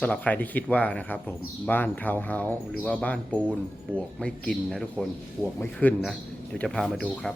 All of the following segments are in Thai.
สำหรับใครที่คิดว่านะครับผมบ้านทาวน์เฮาส์หรือว่าบ้านปูนปวกไม่กินนะทุกคนปวกไม่ขึ้นนะ เดี๋ยวจะพามาดูครับ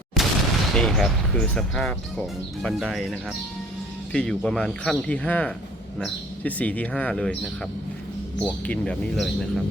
นี่ครับคือสภาพของบันไดนะครับ ที่อยู่ประมาณขั้นที่5นะที่4ที่5เลยนะครับปวกกินแบบนี้เลยนะครับ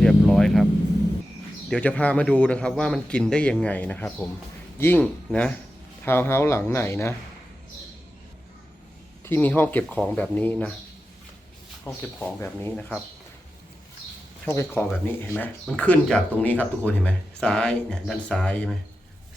เรียบร้อยครับ เดี๋ยวจะพามาดูนะครับว่ามันกินได้ยังไงนะครับ ผมยิ่งนะทาวน์เฮาส์หลังไหนนะ ที่มีห้องเก็บของแบบนี้นะ ห้องเก็บของแบบนี้นะครับห้องเก็บของแบบนี้เห็นไหมมันขึ้นจากตรงนี้ครับทุกคนเห็นไหมซ้ายเนี่ยด้านซ้ายใช่ไหม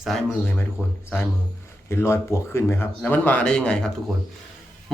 ซ้ายมือเห็นไหมทุกคน ซ้ายมือ เห็นรอยปวกขึ้นไหมครับ แล้วมันมาได้ยังไงครับ ทุกคน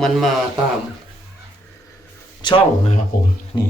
มันมาตาม ช่องนะครับผมนี่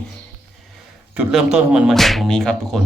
จุดเริ่มต้นของมันมาจากตรงนี้ครับ ทุกคน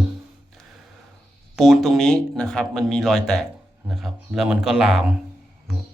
ปูนตรงนี้นะครับ มันมีรอยแตกนะครับ แล้วมันก็ลาม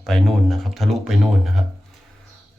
ไปนู่นนะครับ ทะลุไปนู่นนะครับ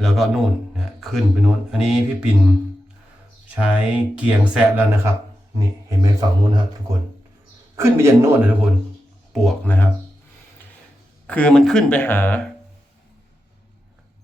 แล้วก็นู่นนะขึ้นไปนู่นอันนี้พี่ปิ่นใช้เกียงแซะแล้วนะครับ นี่เห็นไหมฝั่งนู้นนะครับ ทุกคน ขึ้นไปยันโน่นนะทุกคน ปวกนะครับ คือมันขึ้นไปหา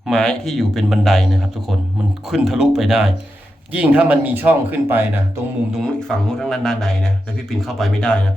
ไม้ที่อยู่เป็นบันไดนะครับ ทุกคน มันขึ้นทะลุไปได้ ยิ่งถ้ามันมีช่องขึ้นไปนะ ตรงมุมตรงนู้นฝั่งนู้นทั้งนั้นด้านในนะแต่พี่ปิ่นเข้าไปไม่ได้นะ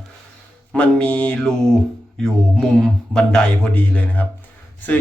มันมีรูอยู่มุมบันไดพอดีเลยนะครับ ซึ่ง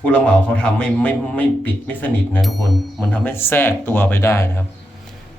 ผู้รับเหมาเขาทำไม่ไม่ไม่ปิดไม่สนิทนะทุกคน มันทำให้แทรกตัวไปได้นะครับ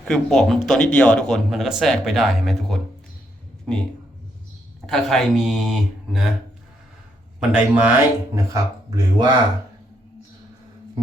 คือปลวกมันตัวนิดเดียวทุกคน มันก็แทรกไปได้เห็นไหมทุกคน นี่ ถ้าใครมีนะบันไดไม้นะครับ หรือว่า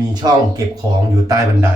มีช่องเก็บของอยู่ใต้บันได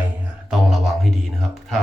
ต้องระวังให้ดีนะครับ ถ้า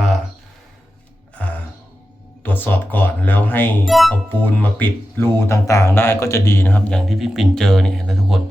ตรวจสอบก่อนแล้วให้เอาปูนมาปิดรูต่างๆ ได้ก็จะดีนะครับ อย่างที่พี่ปิ่นเจอเนี่ยนไหมทุกคน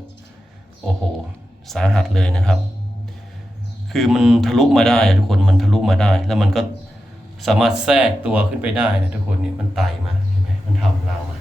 โอ้โห สาหัสเลยนะครับ คือมันทะลุมาได้ทุกคนมันทะลุมาได้ แล้วมันก็สามารถแทรกตัวขึ้นไปได้นะทุกคนเนี่ยมันไต่มาเห็นไหมมันทำราวมา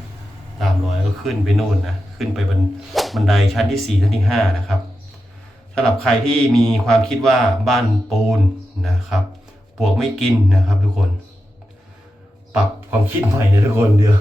ตามรอยก็ขึ้นไปโน่นนะขึ้นไปบนบันไดชั้นที่สี่ชั้นที่ห้านะครับสำหรับใครที่มีความคิดว่าบ้านปูนนะครับปลวกไม่กินนะครับ ทุกคน ปรับความคิดใหม่นะทุกคนเดี๋ยว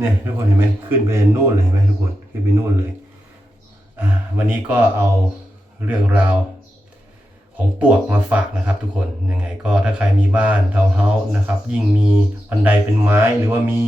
เนี่ยทุกคนเห็นไหมขึ้นไปโน่นเลยเห็นไหมทุกคนขึ้นไปโน่นเลย วันนี้ก็เอาเรื่องราวของปวกมาฝากนะครับ ทุกคนยังไงก็ถ้าใครมีบ้านทาวน์เฮาส์นะครับ ยิ่งมีบันไดเป็นไม้หรือว่ามี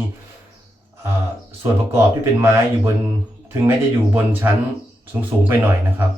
ส่วนประกอบที่เป็นไม้อยู่บน ถึงแม้จะอยู่บนชั้นสูงๆไปหน่อยนะครับ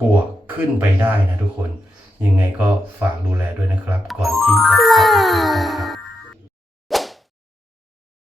ปวกขึ้นไปได้นะทุกคน ยังไงก็ฝากดูแลด้วยนะครับ ก่อนที่